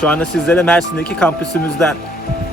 Şu anda sizlere Mersin'deki kampüsümüzden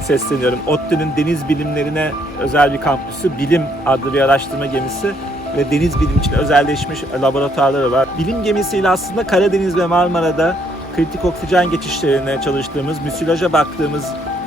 sesleniyorum. ODTÜ'nün deniz bilimlerine özel bir kampüsü, Bilim adlı bir araştırma gemisi ve deniz bilim için özelleşmiş laboratuvarları var. Bilim gemisiyle aslında Karadeniz ve Marmara'da kritik oksijen geçişlerine çalıştığımız, müsilaja baktığımız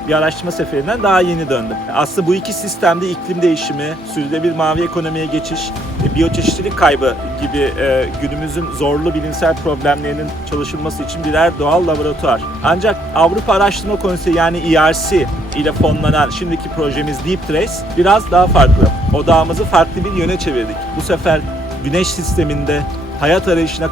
bir araştırma seferinden daha yeni döndüm. Aslında bu iki sistemde iklim değişimi, sürdürülebilir mavi ekonomiye geçiş, ve biyoçeşitlilik kaybı gibi e, günümüzün zorlu bilimsel problemlerinin çalışılması için birer doğal laboratuvar. Ancak Avrupa Araştırma Konseyi yani ERC ile fonlanan şimdiki projemiz Deep Trace biraz daha farklı. Odağımızı farklı bir yöne çevirdik. Bu sefer güneş sisteminde hayat arayışına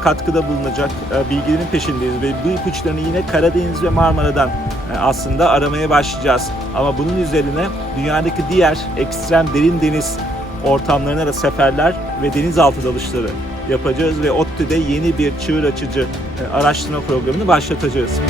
katkıda bulunacak e, bilgilerin peşindeyiz ve bu ipuçlarını yine Karadeniz ve Marmara'dan e, aslında aramaya başlayacağız. Ama bunun üzerine dünyadaki diğer ekstrem derin deniz ortamlarına da seferler ve denizaltı dalışları yapacağız ve ODTÜ'de yeni bir çığır açıcı e, araştırma programını başlatacağız.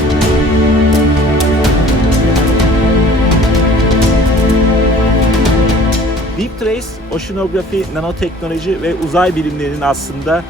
Deep Trace, oşinografi, nanoteknoloji ve uzay bilimlerinin aslında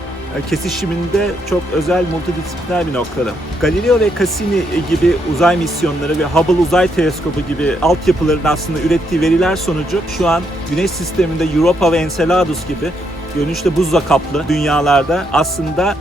kesişiminde çok özel multidisipliner bir noktada. Galileo ve Cassini gibi uzay misyonları ve Hubble Uzay Teleskobu gibi altyapıların aslında ürettiği veriler sonucu şu an Güneş sisteminde Europa ve Enceladus gibi görünüşte buzla kaplı dünyalarda aslında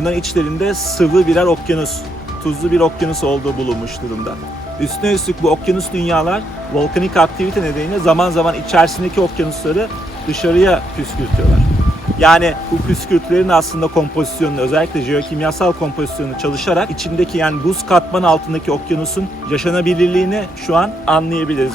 bunların içlerinde sıvı birer okyanus, tuzlu bir okyanus olduğu bulunmuş durumda. Üstüne üstlük bu okyanus dünyalar volkanik aktivite nedeniyle zaman zaman içerisindeki okyanusları dışarıya püskürtüyorlar. Yani bu püskürtülerin aslında kompozisyonunu özellikle jeokimyasal kompozisyonunu çalışarak içindeki yani buz katman altındaki okyanusun yaşanabilirliğini şu an anlayabiliriz.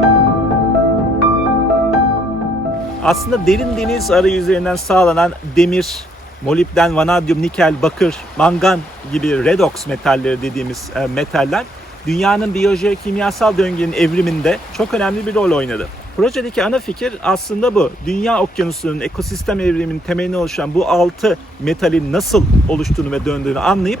Aslında derin deniz arayüzlerinden sağlanan demir, molibden, vanadyum, nikel, bakır, mangan gibi redox metalleri dediğimiz e, metaller dünyanın biyojeokimyasal döngünün evriminde çok önemli bir rol oynadı. Projedeki ana fikir aslında bu. Dünya okyanuslarının ekosistem evriminin temelini oluşan bu altı metalin nasıl oluştuğunu ve döndüğünü anlayıp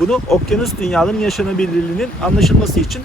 bunu okyanus dünyalarının yaşanabilirliğinin anlaşılması için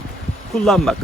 kullanmak.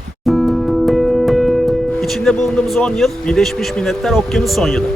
İçinde bulunduğumuz 10 yıl Birleşmiş Milletler Okyanus 10 yılı.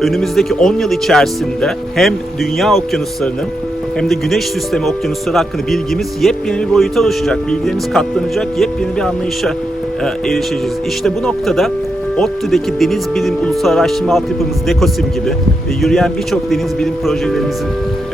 Önümüzdeki 10 yıl içerisinde hem dünya okyanuslarının hem de güneş sistemi okyanusları hakkında bilgimiz yepyeni bir boyuta ulaşacak. Bilgilerimiz katlanacak, yepyeni bir anlayışa e, erişeceğiz. İşte bu noktada ODTÜ'deki deniz bilim ulusal araştırma altyapımız DECOSIM gibi ve yürüyen birçok deniz bilim projelerimizin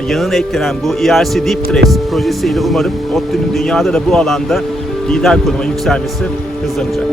yanına eklenen bu ERC Deep Trace projesiyle umarım ODTÜ'nün dünyada da bu alanda lider konuma yükselmesi hızlanacak.